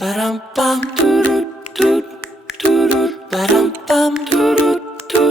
Ba-dum bum doo doo doo doo ba-dum bum doo doo doo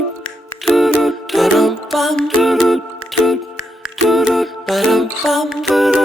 doo ba-dum bum doo doo doo doo ba-dum bum doo doo doo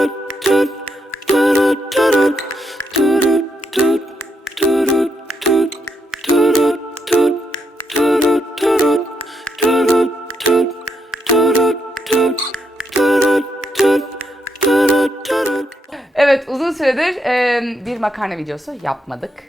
makarna videosu yapmadık.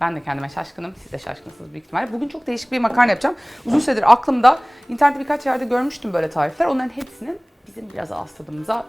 Ben de kendime şaşkınım. Siz de şaşkınsınız büyük ihtimalle. Bugün çok değişik bir makarna yapacağım. Uzun süredir aklımda. internette birkaç yerde görmüştüm böyle tarifler. Onların hepsinin bizim biraz ağız tadımıza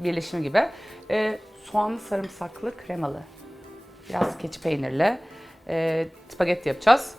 birleşimi gibi. E, soğanlı sarımsaklı kremalı. Biraz keçi peynirli. E, spagetti yapacağız.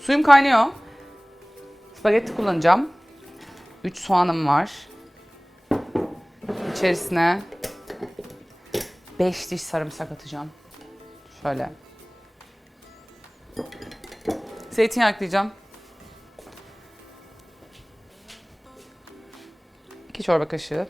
Suyum kaynıyor. Spagetti kullanacağım. 3 soğanım var. İçerisine 5 diş sarımsak atacağım. Şöyle. Zeytinyağı ekleyeceğim. 2 çorba kaşığı.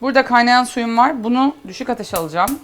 Burada kaynayan suyum var. Bunu düşük ateşe alacağım.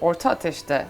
Orta ateşte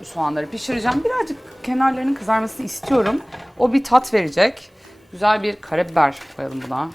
bu soğanları pişireceğim. Birazcık kenarlarının kızarmasını istiyorum. O bir tat verecek. Güzel bir karabiber koyalım buna.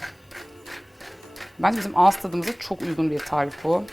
Bence bizim ağız tadımıza çok uygun bir tarif bu.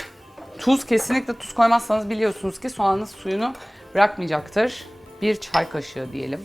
Tuz kesinlikle tuz koymazsanız biliyorsunuz ki soğanın suyunu bırakmayacaktır. Bir çay kaşığı diyelim.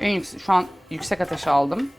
En yüksek, şu an yüksek ateşe aldım.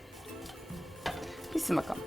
Pişsin bakalım.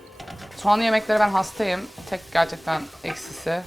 Soğanlı yemeklere ben hastayım. Tek gerçekten eksisi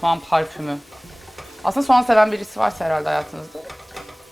soğan parfümü. Aslında soğan seven birisi varsa herhalde hayatınızda.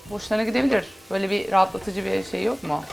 Hoşlarına gidebilir. Böyle bir rahatlatıcı bir şey yok mu?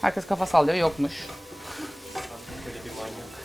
Herkes kafa sallıyor. Yokmuş.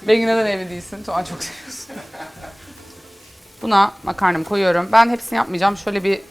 Belki neden evli değilsin? Soğan çok seviyorsun. Buna makarnamı koyuyorum. Ben hepsini yapmayacağım. Şöyle bir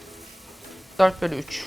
4 bölü 3.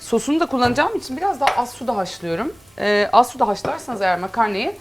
Sosunu da kullanacağım için biraz daha az suda haşlıyorum. Ee, az suda haşlarsanız eğer makarnayı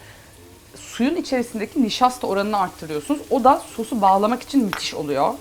suyun içerisindeki nişasta oranını arttırıyorsunuz. O da sosu bağlamak için müthiş oluyor.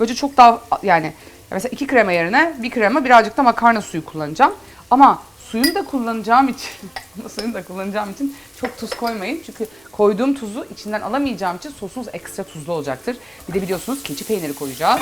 Böylece çok daha yani mesela iki krema yerine bir krema birazcık da makarna suyu kullanacağım. Ama suyunu da kullanacağım için suyunu da kullanacağım için çok tuz koymayın. Çünkü koyduğum tuzu içinden alamayacağım için sosunuz ekstra tuzlu olacaktır. Bir de biliyorsunuz keçi peyniri koyacağız.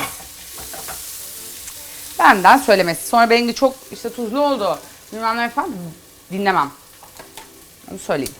Benden söylemesi. Sonra benimki çok işte tuzlu oldu. Bilmem ne falan dinlemem. Onu söyleyeyim.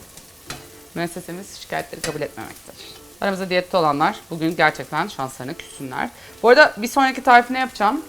Müessesemiz şikayetleri kabul etmemektedir. Aramızda diyette olanlar bugün gerçekten şanslarına küssünler. Bu arada bir sonraki tarifi ne yapacağım?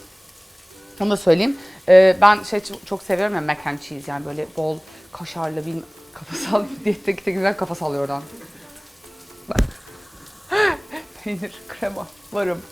Onu da söyleyeyim. Ee, ben şey çok, seviyorum ya mac and cheese yani böyle bol kaşarlı bir kafa sal diyetteki de güzel kafa sallıyor oradan. Peynir, krema, varım.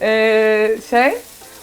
Ee, şey,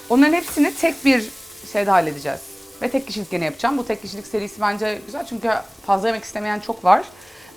onların hepsini tek bir şeyde halledeceğiz. Ve tek kişilik gene yapacağım. Bu tek kişilik serisi bence güzel çünkü fazla yemek istemeyen çok var.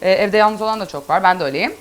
Ee, evde yalnız olan da çok var. Ben de öyleyim.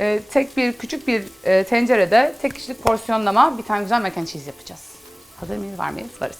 Ee, tek bir küçük bir e, tencerede tek kişilik porsiyonlama bir tane güzel mac and cheese yapacağız. Hazır mıyız? Var mıyız? Varız.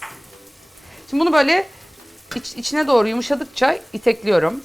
Şimdi bunu böyle iç, içine doğru yumuşadıkça itekliyorum.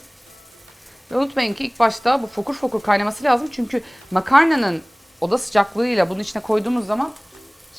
Ve unutmayın ki ilk başta bu fokur fokur kaynaması lazım. Çünkü makarnanın oda sıcaklığıyla bunun içine koyduğumuz zaman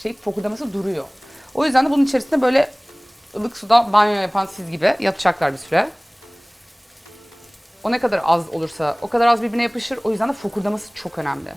şey fokurdaması duruyor. O yüzden de bunun içerisinde böyle ılık suda banyo yapan siz gibi yatacaklar bir süre. O ne kadar az olursa o kadar az birbirine yapışır. O yüzden de fokurdaması çok önemli.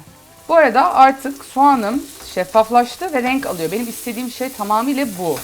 Bu arada artık soğanım şeffaflaştı ve renk alıyor. Benim istediğim şey tamamıyla bu.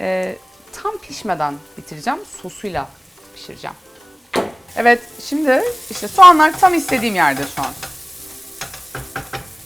Ee, tam pişmeden bitireceğim. Sosuyla pişireceğim. Evet şimdi işte soğanlar tam istediğim yerde şu an.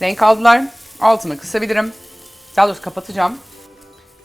Renk aldılar. Altını kısabilirim. Daha doğrusu kapatacağım.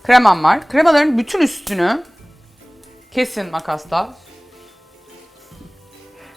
Kremam var. Kremaların bütün üstünü kesin makasla.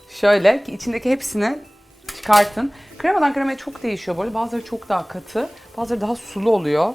Şöyle ki içindeki hepsini çıkartın. Kremadan kremaya çok değişiyor arada. Bazıları çok daha katı, bazıları daha sulu oluyor.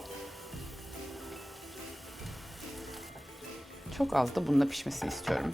Çok az da bununla pişmesini istiyorum.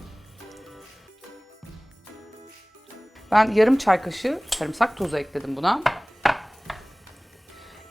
Ben yarım çay kaşığı sarımsak tozu ekledim buna.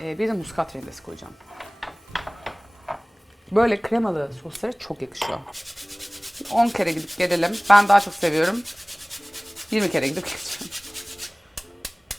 Ee, bir de muskat rendesi koyacağım. Böyle kremalı soslara çok yakışıyor. 10 kere gidip gelelim. Ben daha çok seviyorum. 20 kere gidip geleceğim.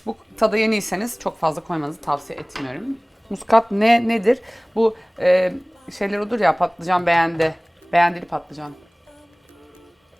Bu tada yeniyseniz çok fazla koymanızı tavsiye etmiyorum. Muskat ne nedir? Bu e, şeyler olur ya patlıcan beğendi. Beğendili patlıcan.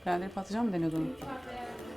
Beğendiri patlıcan mı deniyordu onu?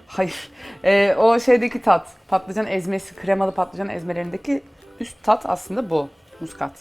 Hayır. Ee, o şeydeki tat. Patlıcan ezmesi, kremalı patlıcan ezmelerindeki üst tat aslında bu. Muskat.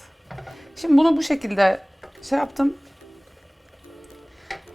Şimdi bunu bu şekilde şey yaptım.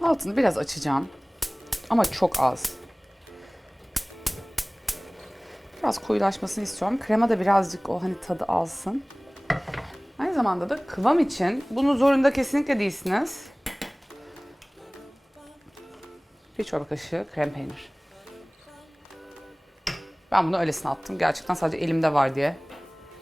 Altını biraz açacağım. Ama çok az. Biraz koyulaşmasını istiyorum. Krema da birazcık o hani tadı alsın. Aynı zamanda da kıvam için bunu zorunda kesinlikle değilsiniz. Bir çorba kaşığı krem peynir. Ben bunu öylesine attım. Gerçekten sadece elimde var diye.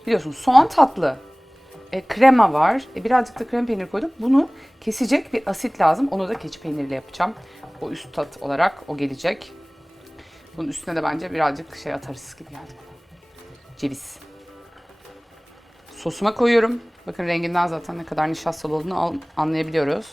Biliyorsunuz soğan tatlı. E, krema var. E, birazcık da krem peynir koydum. Bunu kesecek bir asit lazım. Onu da keçi peyniriyle yapacağım. O üst tat olarak o gelecek. Bunun üstüne de bence birazcık şey atarız gibi geldi bana. Ceviz. Sosuma koyuyorum. Bakın renginden zaten ne kadar nişastalı olduğunu anlayabiliyoruz.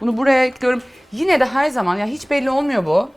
Bunu buraya ekliyorum. Yine de her zaman ya hiç belli olmuyor bu.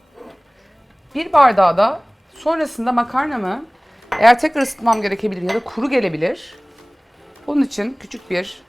Bir bardağı da sonrasında makarnamı eğer tekrar ısıtmam gerekebilir ya da kuru gelebilir. Bunun için küçük bir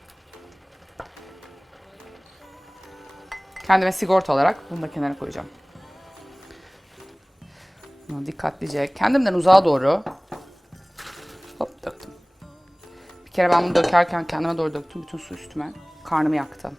kendime sigorta olarak bunu da kenara koyacağım. Bunu dikkatlice kendimden uzağa doğru hop döktüm. Bir kere ben bunu dökerken kendime doğru döktüm. Bütün su üstüme. Karnımı yaktı.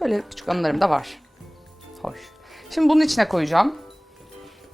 Böyle küçük anılarım da var. Hoş. Şimdi bunun içine koyacağım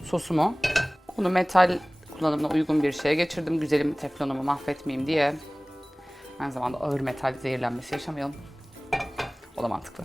sosumu. Bunu metal kullanımına uygun bir şeye geçirdim. Güzelim teflonumu mahvetmeyeyim diye. Aynı zamanda ağır metal zehirlenmesi yaşamayalım. O da mantıklı.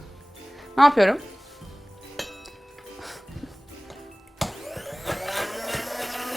Ne yapıyorum?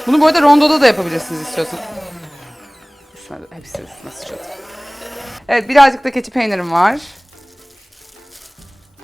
Bunu bu arada rondoda da yapabilirsiniz istiyorsanız. Üstüne, hepsi üstüne sıçradı. Evet birazcık da keçi peynirim var.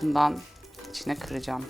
Bundan içine kıracağım.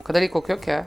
O kadar iyi kokuyor ki.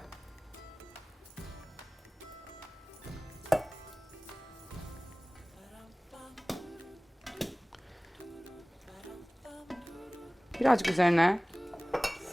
Birazcık üzerine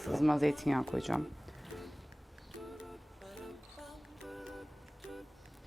sızma zeytinyağı koyacağım.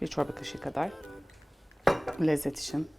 Bir çorba kaşığı kadar. Lezzet için.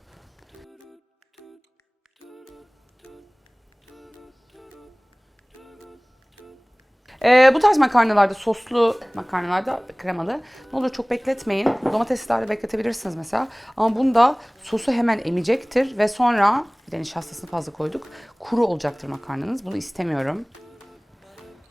Ee, bu tarz makarnalarda, soslu makarnalarda, kremalı ne olur çok bekletmeyin. Domateslerle bekletebilirsiniz mesela. Ama bunda sosu hemen emecektir ve sonra bir de nişastasını fazla koyduk. Kuru olacaktır makarnanız. Bunu istemiyorum.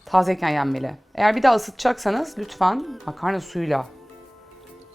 Tazeyken yenmeli. Eğer bir daha ısıtacaksanız lütfen makarna suyuyla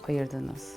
ayırdığınız.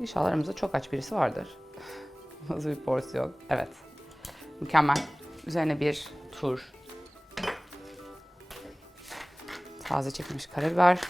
İnşallah aramızda çok aç birisi vardır. Nasıl bir porsiyon? Evet. Mükemmel. Üzerine bir tur. Taze çekilmiş karabiber.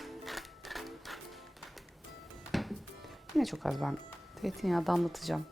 Yine çok az ben zeytinyağı damlatacağım.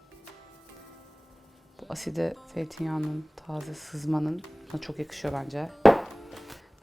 Bu aside zeytinyağının, taze sızmanın buna çok yakışıyor bence.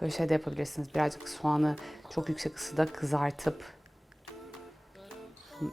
Böyle şey de yapabilirsiniz. Birazcık soğanı çok yüksek ısıda kızartıp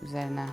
üzerine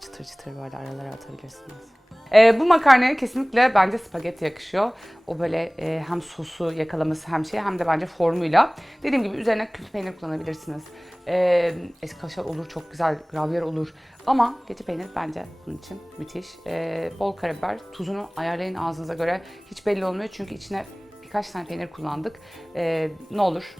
çıtır çıtır böyle aralara atabilirsiniz. Ee, bu makarnaya kesinlikle bence spagetti yakışıyor. O böyle e, hem sosu yakalaması hem şey hem de bence formuyla. Dediğim gibi üzerine küf peynir kullanabilirsiniz. Ee, eski kaşar olur, çok güzel gravyer olur. Ama keçi peynir bence bunun için müthiş. Ee, bol karabiber, tuzunu ayarlayın ağzınıza göre. Hiç belli olmuyor çünkü içine birkaç tane peynir kullandık. Ee, ne olur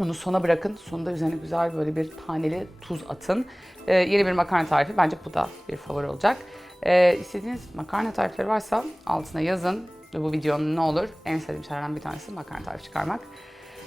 onu sona bırakın. Sonunda üzerine güzel böyle bir taneli tuz atın. Ee, yeni bir makarna tarifi. Bence bu da bir favori olacak. Ee, istediğiniz makarna tarifleri varsa altına yazın. Ve bu videonun ne olur? En sevdiğim şeylerden bir tanesi makarna tarifi çıkarmak.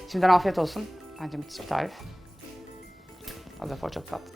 Şimdiden afiyet olsun. Bence müthiş bir tarif. Azafor çok tatlı.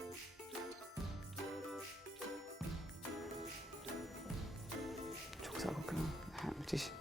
Çok güzel kokuyor. Müthiş.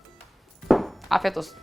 Afiyet olsun.